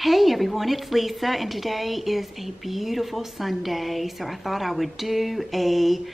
Hey everyone, it's Lisa and today is a beautiful Sunday. So I thought I would do a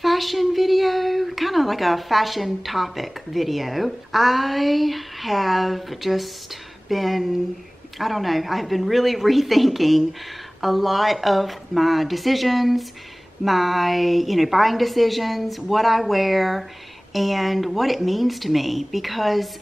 fashion video, kind of like a fashion topic video. I have just been, I don't know, I've been really rethinking a lot of my decisions, my, you know, buying decisions, what I wear, and what it means to me because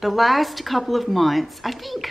the last couple of months, I think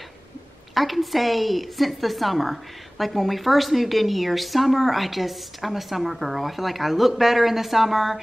I can say since the summer, like when we first moved in here, summer, I just, I'm a summer girl. I feel like I look better in the summer.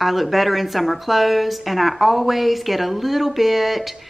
I look better in summer clothes and I always get a little bit,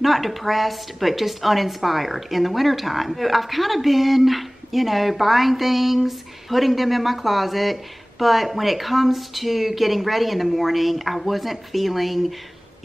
not depressed, but just uninspired in the wintertime. So I've kind of been, you know, buying things, putting them in my closet, but when it comes to getting ready in the morning, I wasn't feeling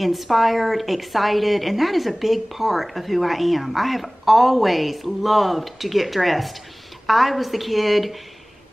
inspired, excited, and that is a big part of who I am. I have always loved to get dressed. I was the kid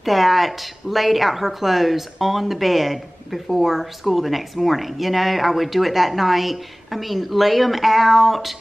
that laid out her clothes on the bed before school the next morning. You know, I would do it that night. I mean, lay them out,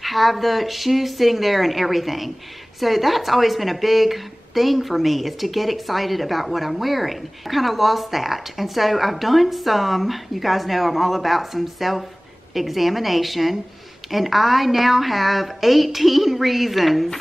have the shoes sitting there and everything. So that's always been a big thing for me is to get excited about what I'm wearing. I kind of lost that. And so I've done some, you guys know I'm all about some self-examination. And I now have 18 reasons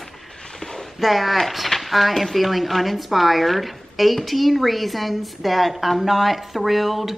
that I am feeling uninspired. 18 reasons that I'm not thrilled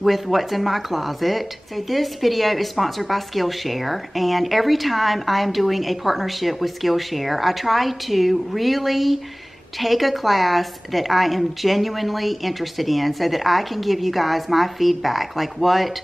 with what's in my closet. So this video is sponsored by Skillshare and every time I am doing a partnership with Skillshare, I try to really take a class that I am genuinely interested in so that I can give you guys my feedback, like what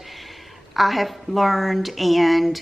I have learned and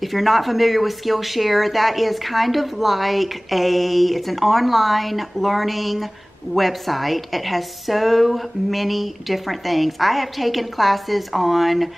if you're not familiar with Skillshare, that is kind of like a, it's an online learning website. It has so many different things. I have taken classes on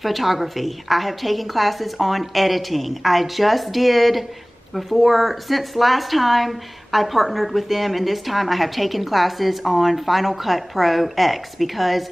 photography. I have taken classes on editing. I just did before, since last time I partnered with them and this time I have taken classes on Final Cut Pro X because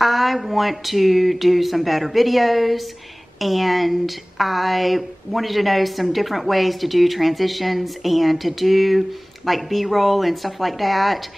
I want to do some better videos and I wanted to know some different ways to do transitions and to do like B-roll and stuff like that.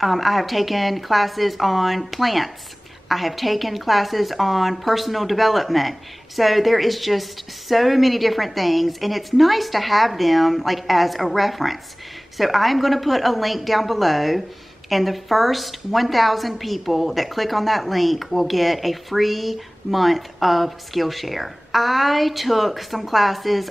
Um, I have taken classes on plants. I have taken classes on personal development. So there is just so many different things and it's nice to have them like as a reference. So I'm gonna put a link down below and the first 1,000 people that click on that link will get a free month of Skillshare. I took some classes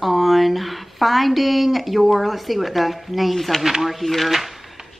on finding your, let's see what the names of them are here.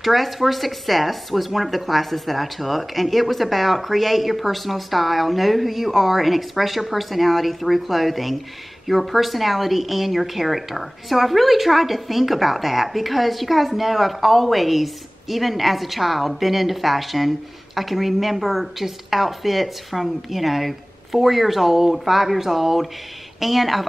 Dress for Success was one of the classes that I took, and it was about create your personal style, know who you are, and express your personality through clothing, your personality and your character. So I've really tried to think about that because you guys know I've always, even as a child, been into fashion. I can remember just outfits from, you know, four years old, five years old, and I've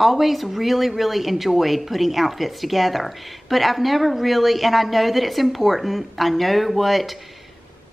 always really, really enjoyed putting outfits together. But I've never really, and I know that it's important. I know what,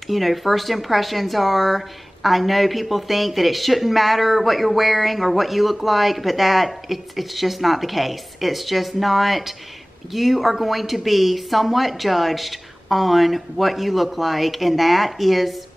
you know, first impressions are. I know people think that it shouldn't matter what you're wearing or what you look like, but that it's, it's just not the case. It's just not, you are going to be somewhat judged on what you look like, and that is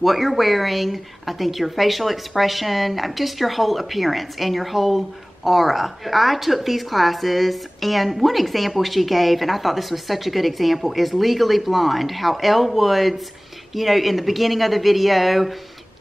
what you're wearing, I think your facial expression, uh, just your whole appearance and your whole aura. I took these classes and one example she gave, and I thought this was such a good example, is Legally Blonde, how Elle Woods, you know, in the beginning of the video,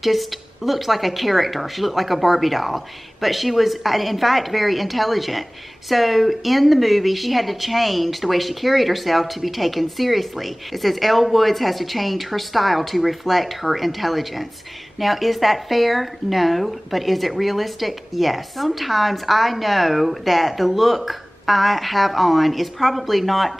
just looked like a character. She looked like a Barbie doll, but she was in fact very intelligent. So in the movie, she had to change the way she carried herself to be taken seriously. It says Elle Woods has to change her style to reflect her intelligence. Now, is that fair? No, but is it realistic? Yes. Sometimes I know that the look I have on is probably not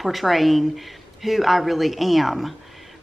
portraying who I really am.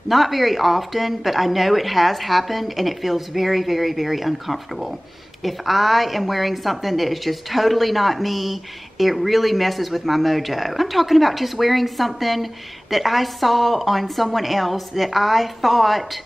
Not very often, but I know it has happened and it feels very, very, very uncomfortable. If I am wearing something that is just totally not me, it really messes with my mojo. I'm talking about just wearing something that I saw on someone else that I thought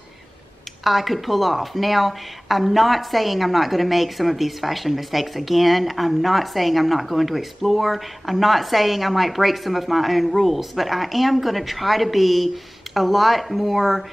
I could pull off. Now, I'm not saying I'm not going to make some of these fashion mistakes again. I'm not saying I'm not going to explore. I'm not saying I might break some of my own rules, but I am going to try to be a lot more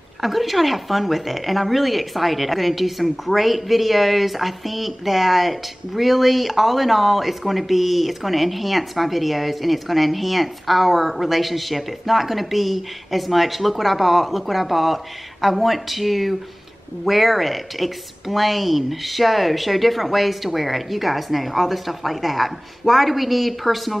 I'm going to try to have fun with it and I'm really excited. I'm going to do some great videos. I think that really all in all it's going to be, it's going to enhance my videos and it's going to enhance our relationship. It's not going to be as much, look what I bought, look what I bought. I want to wear it, explain, show, show different ways to wear it. You guys know, all the stuff like that. Why do we need personal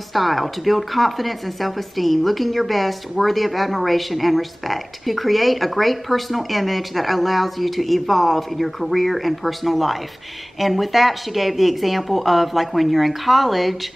style? To build confidence and self-esteem, looking your best, worthy of admiration and respect. To create a great personal image that allows you to evolve in your career and personal life. And with that, she gave the example of like when you're in college,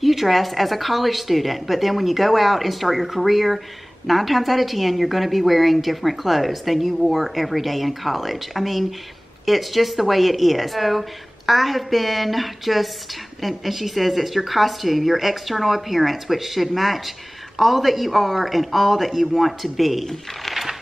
you dress as a college student, but then when you go out and start your career, nine times out of 10, you're gonna be wearing different clothes than you wore every day in college. I mean, it's just the way it is. So I have been just, and, and she says it's your costume, your external appearance, which should match all that you are and all that you want to be.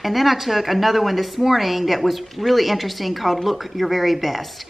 And then I took another one this morning that was really interesting called Look Your Very Best.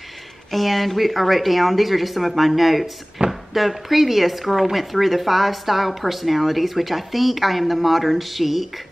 And we, I wrote down, these are just some of my notes the previous girl went through the five style personalities, which I think I am the modern chic.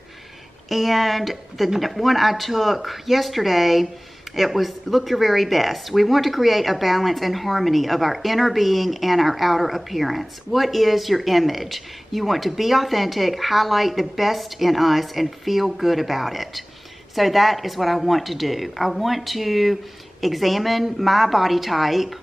And the one I took yesterday, it was look your very best. We want to create a balance and harmony of our inner being and our outer appearance. What is your image? You want to be authentic, highlight the best in us, and feel good about it. So that is what I want to do. I want to examine my body type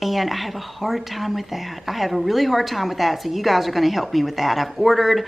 and I have a hard time with that. I have a really hard time with that, so you guys are gonna help me with that. I've ordered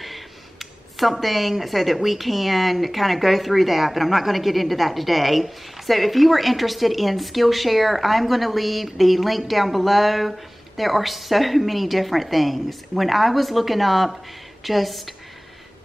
something so that we can kind of go through that, but I'm not gonna get into that today. So if you are interested in Skillshare, I'm gonna leave the link down below. There are so many different things. When I was looking up just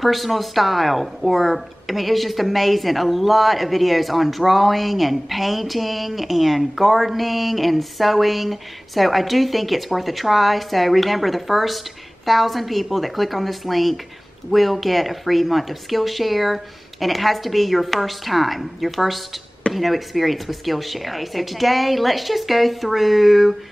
personal style or I mean it's just amazing. A lot of videos on drawing and painting and gardening and sewing. So I do think it's worth a try. So remember the first thousand people that click on this link will get a free month of Skillshare. And it has to be your first time your first you know, experience with Skillshare. Okay, so today, let's just go through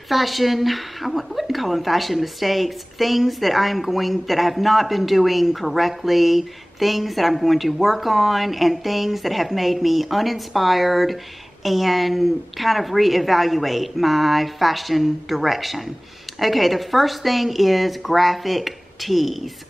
fashion, I wouldn't call them fashion mistakes, things that I'm going, that I have not been doing correctly, things that I'm going to work on, and things that have made me uninspired and kind of reevaluate my fashion direction. Okay, the first thing is graphic tees.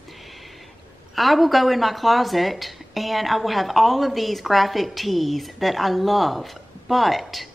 I will go in my closet and I will have all of these graphic tees that I love, but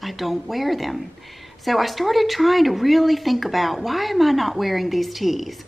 I don't wear them. So I started trying to really think about why am I not wearing these tees?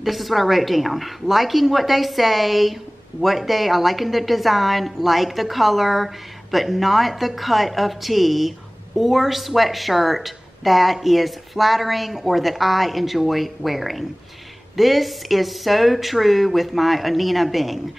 This is what I wrote down. Liking what they say, what they, I like in the design, like the color, but not the cut of tee or sweatshirt that is flattering or that I enjoy wearing. This is so true with my Anine Bing.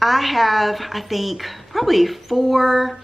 I have, I think, probably four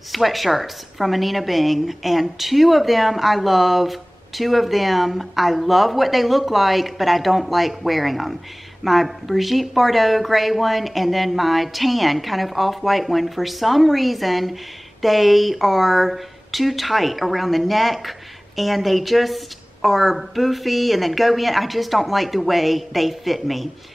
sweatshirts from Anine Bing, and two of them I love, two of them I love what they look like, but I don't like wearing them. My Brigitte Bardot gray one, and then my tan, kind of off-white one. For some reason, they are too tight around the neck, and they just are boofy and then go in. I just don't like the way they fit me.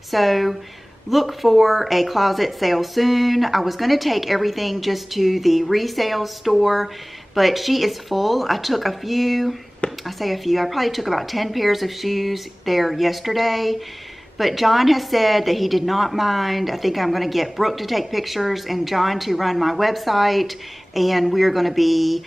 So look for a closet sale soon. I was gonna take everything just to the resale store, but she is full. I took a few, I say a few, I probably took about 10 pairs of shoes there yesterday. But John has said that he did not mind. I think I'm gonna get Brooke to take pictures and John to run my website and we're gonna be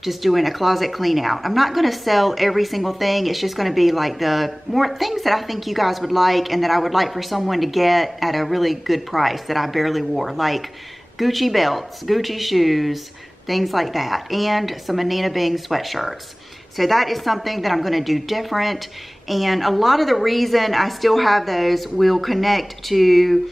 just doing a closet clean out. I'm not gonna sell every single thing. It's just gonna be like the more things that I think you guys would like and that I would like for someone to get at a really good price that I barely wore. Like Gucci belts, Gucci shoes, things like that. And some Anine Bing sweatshirts. So that is something that I'm gonna do different. And a lot of the reason I still have those will connect to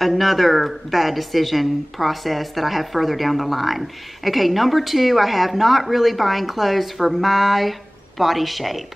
another bad decision process that I have further down the line. Okay, number two, I have not really buying clothes for my body shape.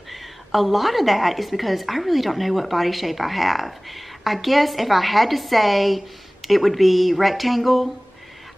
A lot of that is because I really don't know what body shape I have. I guess if I had to say it would be rectangle,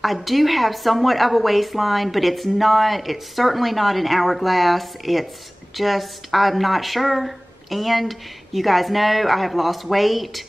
I do have somewhat of a waistline, but it's not, it's certainly not an hourglass. It's just, I'm not sure. And you guys know I have lost weight.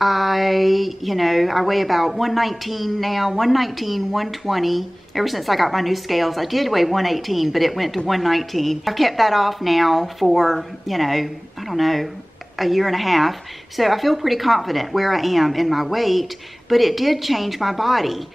I, you know, I weigh about 119 now, 119, 120. Ever since I got my new scales, I did weigh 118, but it went to 119. I've kept that off now for, you know, I don't know, a year and a half. So I feel pretty confident where I am in my weight, but it did change my body.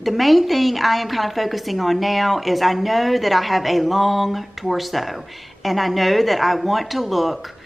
The main thing I am kind of focusing on now is I know that I have a long torso and I know that I want to look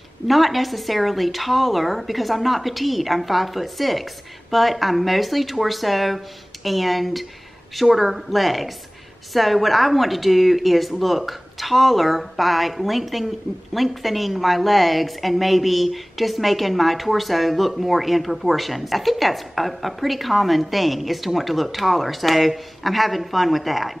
not necessarily taller because I'm not petite, I'm five foot six, but I'm mostly torso and shorter legs. So what I want to do is look taller by lengthening, lengthening my legs and maybe just making my torso look more in proportions. I think that's a, a pretty common thing is to want to look taller. So I'm having fun with that.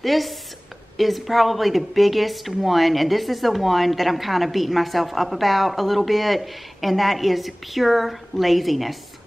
This is probably the biggest one and this is the one that I'm kind of beating myself up about a little bit and that is pure laziness.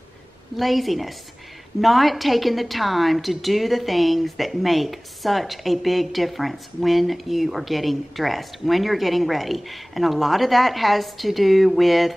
Laziness. Not taking the time to do the things that make such a big difference when you are getting dressed, when you're getting ready. And a lot of that has to do with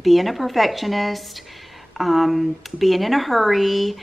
being a perfectionist, um, being in a hurry,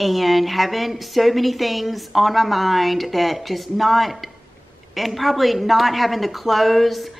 and having so many things on my mind that just not, and probably not having the clothes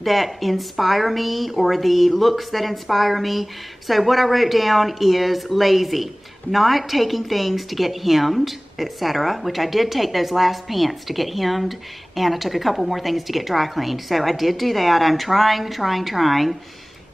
that inspire me or the looks that inspire me. So what I wrote down is lazy, not taking things to get hemmed, etc., which I did take those last pants to get hemmed and I took a couple more things to get dry cleaned. So I did do that. I'm trying, trying, trying.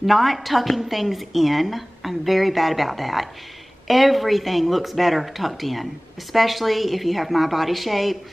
Not tucking things in. I'm very bad about that everything looks better tucked in, especially if you have my body shape.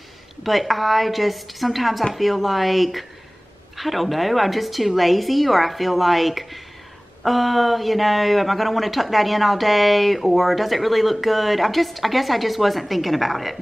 But I just, sometimes I feel like, I don't know, I'm just too lazy or I feel like, uh, you know, am I gonna wanna tuck that in all day or does it really look good? I'm just, I guess I just wasn't thinking about it.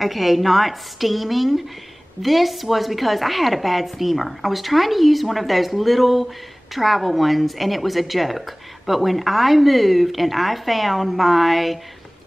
Okay, not steaming. This was because I had a bad steamer. I was trying to use one of those little travel ones and it was a joke. But when I moved and I found my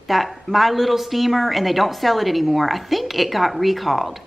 that my little steamer and they don't sell it anymore, I think it got recalled.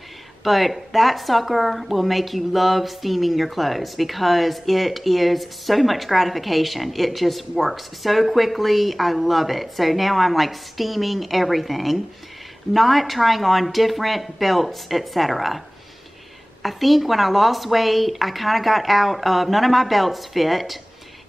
But that sucker will make you love steaming your clothes because it is so much gratification. It just works so quickly. I love it. So now I'm like steaming everything, not trying on different belts, etc. I think when I lost weight, I kind of got out of, none of my belts fit.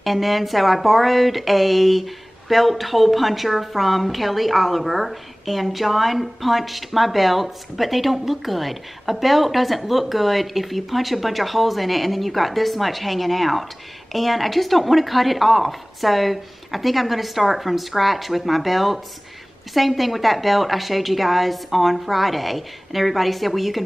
And then so I borrowed a belt hole puncher from Kelly Oliver and John punched my belts, but they don't look good. A belt doesn't look good if you punch a bunch of holes in it and then you've got this much hanging out. And I just don't want to cut it off. So I think I'm going to start from scratch with my belts. Same thing with that belt I showed you guys on Friday. And everybody said, well, you can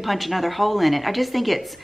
punch another hole in it. I just think it's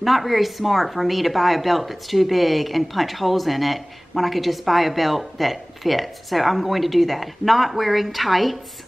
not very smart for me to buy a belt that's too big and punch holes in it when I could just buy a belt that fits. So I'm going to do that. Not wearing tights.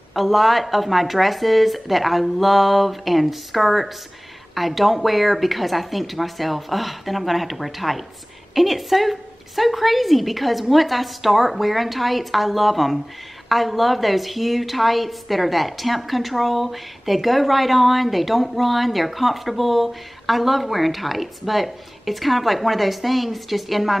A lot of my dresses that I love and skirts, I don't wear because I think to myself, oh, then I'm gonna have to wear tights. And it's so, so crazy because once I start wearing tights, I love them. I love those Hue tights that are that temp control. They go right on, they don't run, they're comfortable. I love wearing tights, but it's kind of like one of those things just in my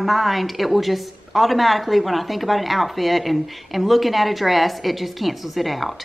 mind, it will just automatically, when I think about an outfit and, am looking at a dress, it just cancels it out.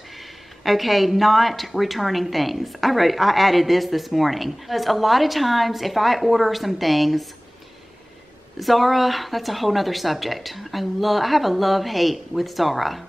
Okay, not returning things. I wrote, I added this this morning. Because a lot of times if I order some things, Zara, that's a whole nother subject. I love, I have a love-hate with Zara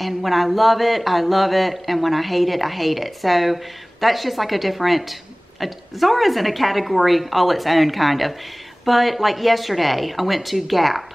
and when I love it, I love it. And when I hate it, I hate it. So that's just like a different, a, Zara's in a category all its own kind of. But like yesterday, I went to Gap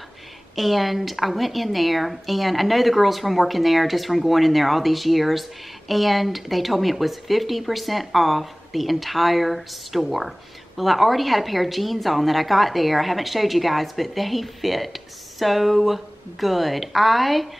and I went in there and I know the girls from working there just from going in there all these years and they told me it was 50% off the entire store. Well, I already had a pair of jeans on that I got there. I haven't showed you guys, but they fit so good. I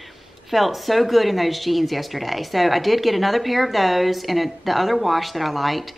felt so good in those jeans yesterday. So I did get another pair of those in a, the other wash that I liked.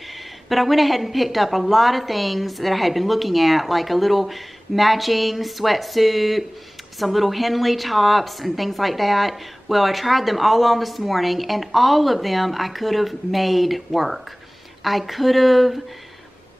But I went ahead and picked up a lot of things that I had been looking at, like a little matching sweatsuit, some little Henley tops and things like that. Well, I tried them all on this morning and all of them I could have made work. I could have,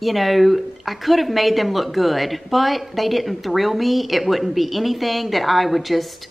you know, I could have made them look good, but they didn't thrill me. It wouldn't be anything that I would just,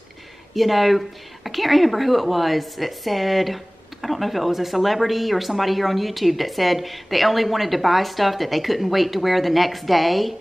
you know, I can't remember who it was that said, I don't know if it was a celebrity or somebody here on YouTube that said they only wanted to buy stuff that they couldn't wait to wear the next day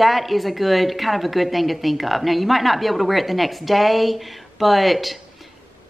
that is a good, kind of a good thing to think of. Now, you might not be able to wear it the next day, but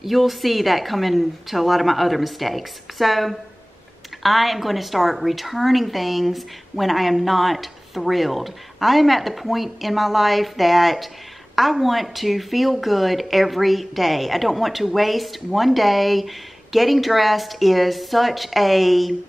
you'll see that come into a lot of my other mistakes. So I am going to start returning things when I am not thrilled. I am at the point in my life that I want to feel good every day. I don't want to waste one day. Getting dressed is such a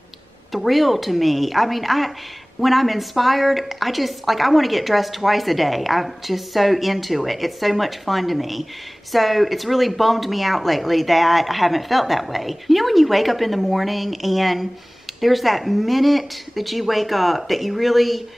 thrill to me. I mean, I when I'm inspired, I just, like, I want to get dressed twice a day. I'm just so into it. It's so much fun to me. So it's really bummed me out lately that I haven't felt that way. You know when you wake up in the morning and there's that minute that you wake up that you really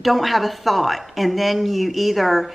don't have a thought and then you either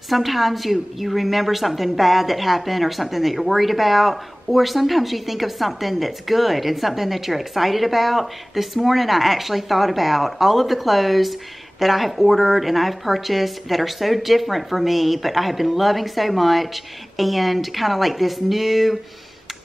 sometimes you you remember something bad that happened or something that you're worried about or sometimes you think of something that's good and something that you're excited about. This morning i actually thought about all of the clothes that i have ordered and i've purchased that are so different for me but i have been loving so much and kind of like this new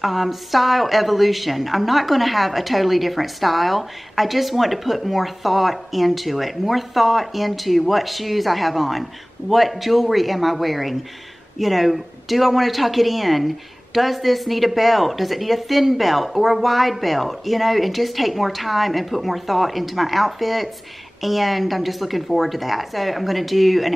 um, style evolution. I'm not going to have a totally different style. I just want to put more thought into it, more thought into what shoes I have on, what jewelry am I wearing, you know, do I want to tuck it in? Does this need a belt? Does it need a thin belt or a wide belt? You know, and just take more time and put more thought into my outfits and I'm just looking forward to that. So I'm gonna do an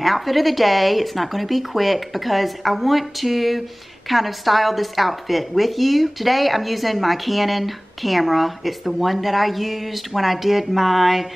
outfit of the day. It's not gonna be quick because I want to kind of style this outfit with you. Today I'm using my Canon camera. It's the one that I used when I did my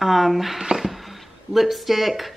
um, lipstick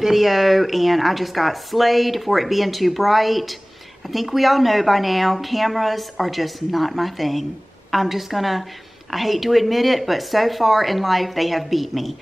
video and I just got slayed for it being too bright. I think we all know by now cameras are just not my thing. I'm just gonna, I hate to admit it, but so far in life they have beat me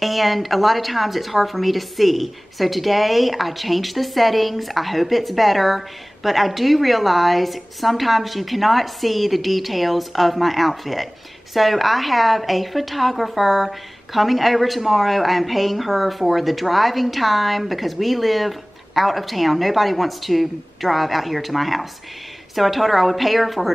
and a lot of times it's hard for me to see. So today I changed the settings. I hope it's better, but I do realize sometimes you cannot see the details of my outfit. So I have a photographer coming over tomorrow. I am paying her for the driving time because we live out of town. Nobody wants to drive out here to my house. So I told her I would pay her for her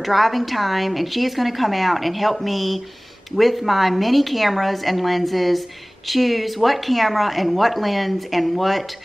driving time and she is gonna come out and help me with my many cameras and lenses choose what camera and what lens and what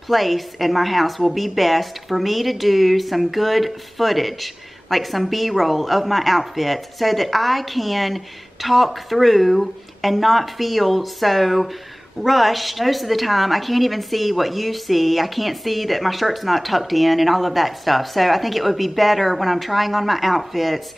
place in my house will be best for me to do some good footage, like some B-roll of my outfits so that I can talk through and not feel so rushed. Most of the time, I can't even see what you see. I can't see that my shirt's not tucked in and all of that stuff. So I think it would be better when I'm trying on my outfits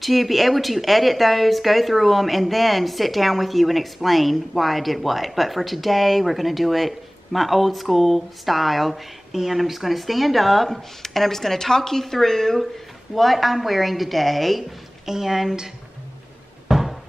to be able to edit those, go through them, and then sit down with you and explain why I did what. But for today, we're gonna do it my old school style. And I'm just gonna stand up and I'm just gonna talk you through what I'm wearing today and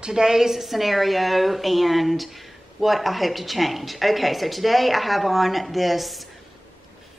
today's scenario and what I hope to change. Okay, so today I have on this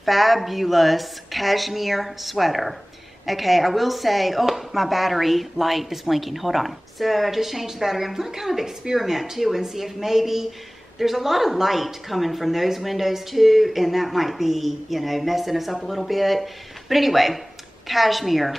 fabulous cashmere sweater. Okay, I will say, oh, my battery light is blinking. Hold on. So I just changed the battery. I'm gonna kind of experiment too and see if maybe there's a lot of light coming from those windows too, and that might be, you know, messing us up a little bit. But anyway, cashmere.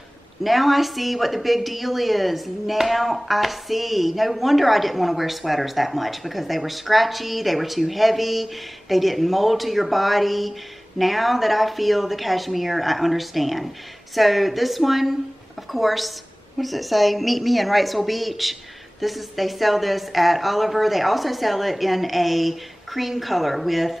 Now I see what the big deal is. Now I see. No wonder I didn't want to wear sweaters that much because they were scratchy, they were too heavy, they didn't mold to your body. Now that I feel the cashmere, I understand. So this one, of course, what does it say? Meet me in Wrightsville Beach. This is, they sell this at Oliver. They also sell it in a cream color with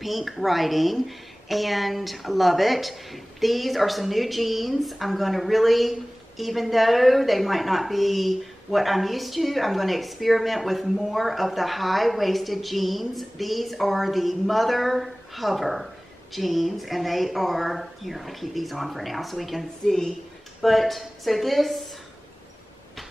pink writing and love it. These are some new jeans. I'm going to really, even though they might not be what I'm used to, I'm going to experiment with more of the high-waisted jeans. These are the Mother Hover jeans and they are, here, I'll keep these on for now so we can see. But, so this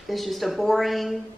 is just a boring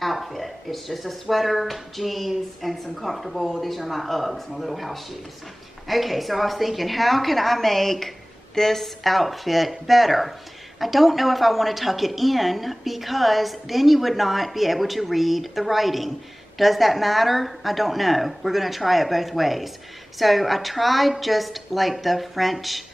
outfit. It's just a sweater, jeans, and some comfortable, these are my Uggs, my little house shoes. Okay, so I was thinking, how can I make this outfit better? I don't know if I want to tuck it in because then you would not be able to read the writing. Does that matter? I don't know. We're to try it both ways. So I tried just like the French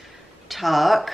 tuck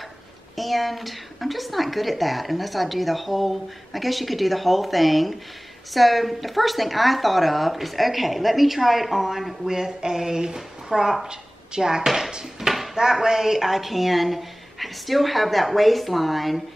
and I'm just not good at that unless I do the whole, I guess you could do the whole thing. So the first thing I thought of is, okay, let me try it on with a cropped jacket. That way I can still have that waistline,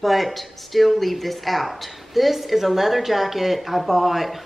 but still leave this out. This is a leather jacket I bought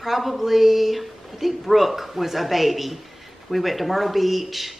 probably, I think Brooke was a baby. We went to Myrtle Beach.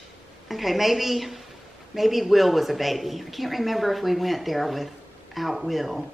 Okay, maybe, maybe Will was a baby. I can't remember if we went there without Will.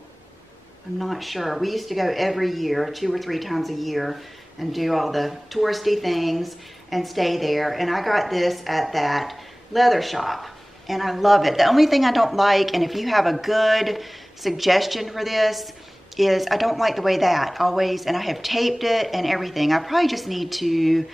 I'm not sure. We used to go every year, two or three times a year, and do all the touristy things and stay there. And I got this at that leather shop and I love it. The only thing I don't like, and if you have a good suggestion for this, is I don't like the way that always, and I have taped it and everything. I probably just need to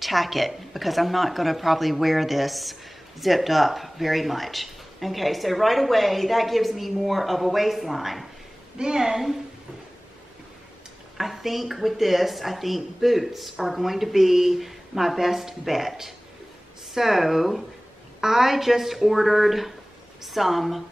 tack it because I'm not gonna probably wear this zipped up very much. Okay, so right away, that gives me more of a waistline. Then, I think with this, I think boots are going to be my best bet. So, I just ordered some,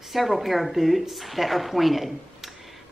several pair of boots that are pointed.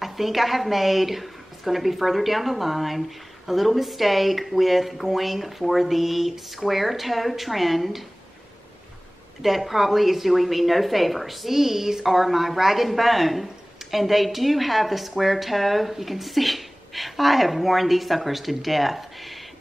I think I have made, it's gonna be further down the line, a little mistake with going for the square toe trend that probably is doing me no favors. These are my rag and bone and they do have the square toe. You can see I have worn these suckers to death.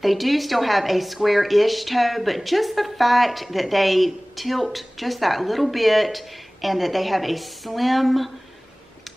They do still have a square-ish toe, but just the fact that they tilt just that little bit and that they have a slim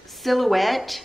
silhouette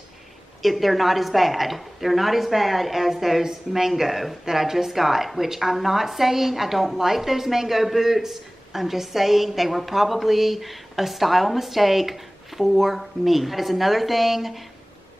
it, they're not as bad. They're not as bad as those mango that I just got, which I'm not saying I don't like those mango boots. I'm just saying they were probably a style mistake for me. That is another thing.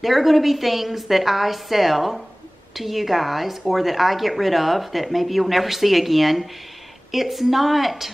There are gonna be things that I sell to you guys or that I get rid of that maybe you'll never see again. It's not,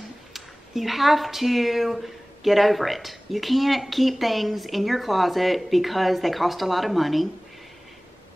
you have to get over it. You can't keep things in your closet because they cost a lot of money.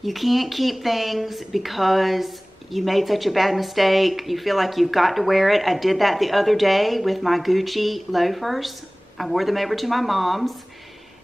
You can't keep things because you made such a bad mistake. You feel like you've got to wear it. I did that the other day with my Gucci loafers. I wore them over to my mom's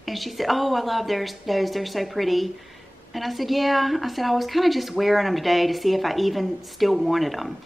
and she said, oh, I love those. They're so pretty. And I said, yeah. I said, I was kind of just wearing them today to see if I even still wanted them.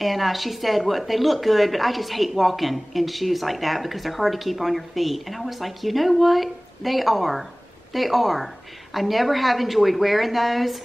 And uh, she said, well, they look good, but I just hate walking in shoes like that because they're hard to keep on your feet. And I was like, you know what? They are. They are. I never have enjoyed wearing those.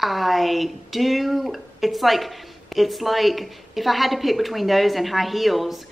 I do, it's like, it's like if I had to pick between those and high heels,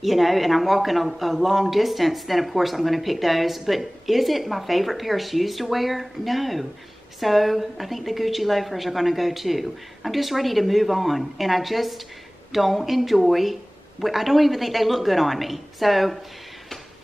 you know, and I'm walking a, a long distance, then of course I'm going to pick those. But is it my favorite pair of shoes to wear? No. So I think the Gucci loafers are gonna go too. I'm just ready to move on and I just don't enjoy, I don't even think they look good on me. So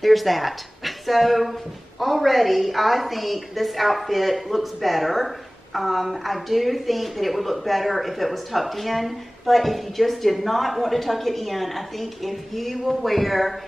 there's that. So already I think this outfit looks better. Um, I do think that it would look better if it was tucked in, but if you just did not want to tuck it in, I think if you will wear,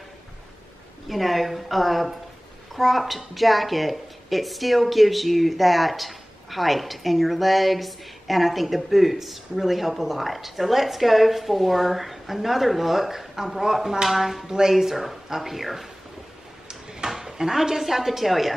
you know, a cropped jacket, it still gives you that height and your legs and I think the boots really help a lot. So let's go for another look. I brought my blazer up here. And I just have to tell you,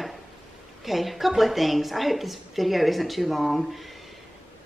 okay, a couple of things. I hope this video isn't too long.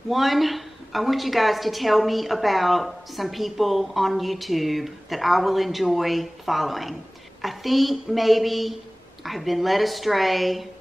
One, I want you guys to tell me about some people on YouTube that I will enjoy following. I think maybe I have been led astray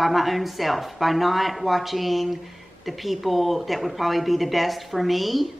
by my own self, by not watching the people that would probably be the best for me.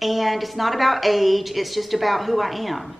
And it's not about age, it's just about who I am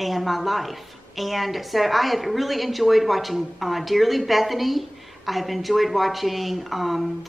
and my life. And so I have really enjoyed watching uh, Dearly Bethany. I have enjoyed watching, um,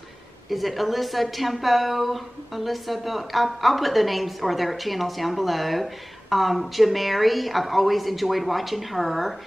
is it Alyssa Tempo? Alyssa, I'll, I'll, put the names or their channels down below. Um, Gemary, I've always enjoyed watching her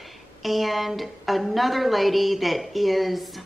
and another lady that is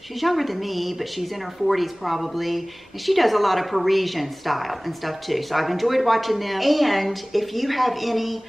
she's younger than me, but she's in her 40s probably. And she does a lot of Parisian style and stuff too. So I've enjoyed watching them. And if you have any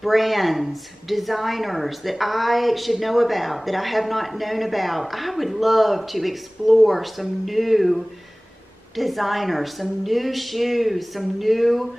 brands, designers that I should know about, that I have not known about, I would love to explore some new designers, some new shoes, some new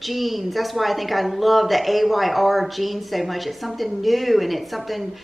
jeans. That's why I think I love the AYR jeans so much. It's something new and it's something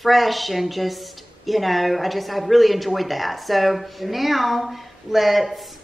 fresh and just, you know, I just, I've really enjoyed that. So now let's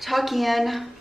tuck in.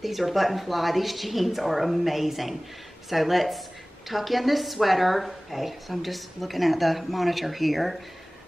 These are button fly. These jeans are amazing. So let's tuck in this sweater. Okay, so I'm just looking at the monitor here.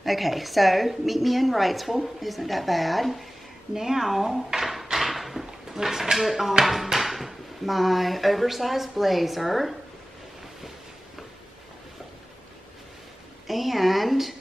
Okay, so meet me in Wrightsville. Isn't that bad? Now, put on my oversized blazer. And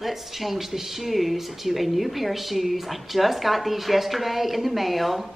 let's change the shoes to a new pair of shoes. I just got these yesterday in the mail.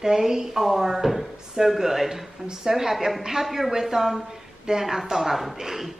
They are so good. I'm so happy. I'm happier with them than I thought I would be.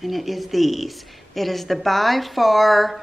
And it is these. It is the By Far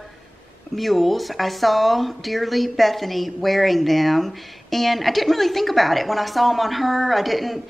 mules. I saw Dearly Bethany wearing them and I didn't really think about it. When I saw them on her, I didn't,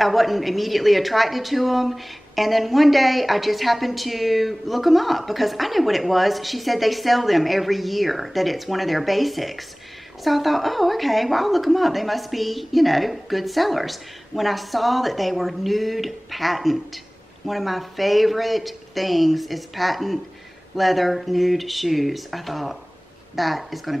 I wasn't immediately attracted to them. And then one day I just happened to look them up because I knew what it was. She said they sell them every year, that it's one of their basics. So I thought, oh, okay, well, I'll look them up. They must be, you know, good sellers. When I saw that they were nude patent, one of my favorite things is patent leather nude shoes. I thought that is going to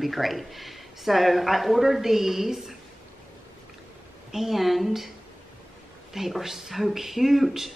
be great. So I ordered these and they are so cute.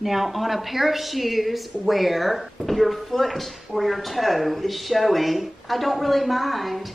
Now on a pair of shoes where your foot or your toe is showing, I don't really mind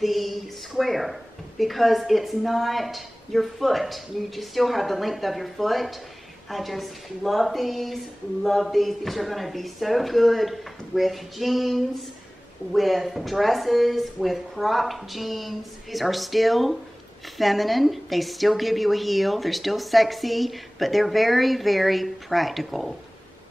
the square because it's not your foot. You just still have the length of your foot I just love these, love these. These are gonna be so good with jeans, with dresses, with cropped jeans. These are still feminine. They still give you a heel. They're still sexy, but they're very, very practical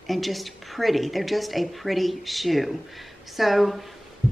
and just pretty. They're just a pretty shoe. So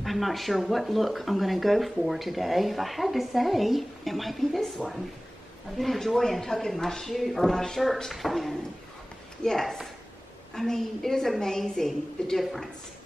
I'm not sure what look I'm gonna go for today. If I had to say, it might be this one. I've been enjoying tucking my shoe or my shirt in. Yes. I mean, it is amazing the difference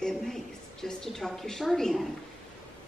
it makes just to tuck your shirt in.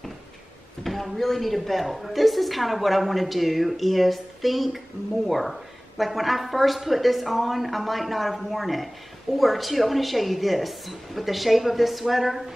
And I really need a belt. This is kind of what I want to do is think more. Like when I first put this on, I might not have worn it. Or two, I want to show you this. With the shape of this sweater,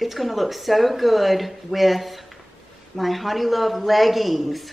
it's going to look so good with my Honeylove leggings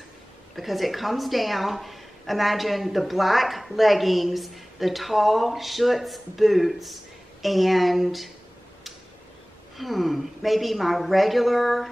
because it comes down. Imagine the black leggings, the tall Schutz boots, and hmm, maybe my regular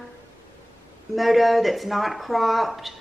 moto that's not cropped,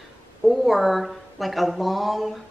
or like a long,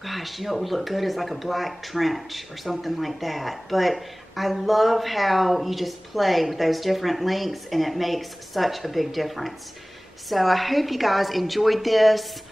gosh, you know it would look good as like a black trench or something like that. But I love how you just play with those different lengths and it makes such a big difference. So I hope you guys enjoyed this.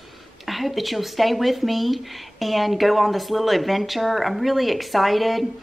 I hope that you'll stay with me and go on this little adventure. I'm really excited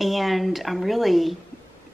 and I'm really,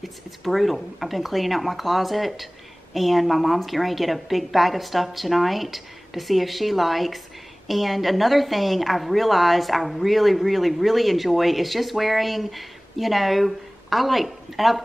it's, it's brutal. I've been cleaning out my closet and my mom's getting ready to get a big bag of stuff tonight to see if she likes. And another thing I've realized I really, really, really enjoy is just wearing, you know, I like,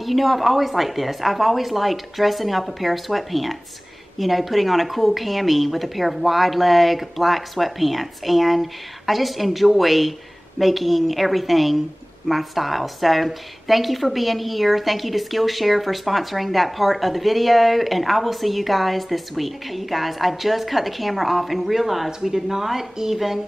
you know, I've always liked this. I've always liked dressing up a pair of sweatpants you know, putting on a cool cami with a pair of wide leg black sweatpants. And I just enjoy making everything my style. So thank you for being here. Thank you to Skillshare for sponsoring that part of the video. And I will see you guys this week. Okay, you guys, I just cut the camera off and realized we did not even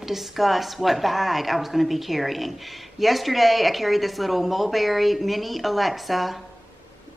discuss what bag I was gonna be carrying. Yesterday, I carried this little Mulberry Mini Alexa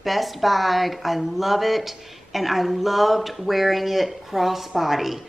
best bag. I love it and I loved wearing it crossbody.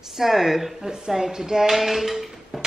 So let's say today I'm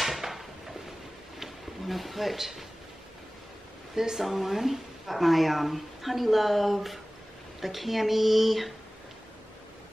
gonna put this on. Got my um, Honeylove, the cami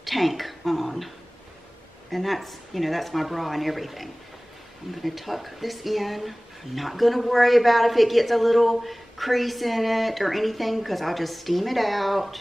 tank on. And that's, you know, that's my bra and everything. I'm gonna tuck this in. I'm not gonna worry about if it gets a little crease in it or anything because I'll just steam it out.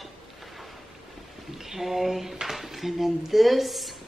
Okay, and then this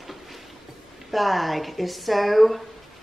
bag is so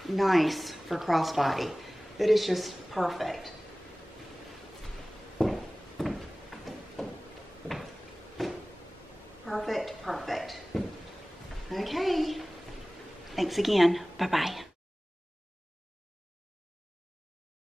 nice for crossbody. It is just perfect. Perfect, perfect. Okay. Thanks again. Bye-bye.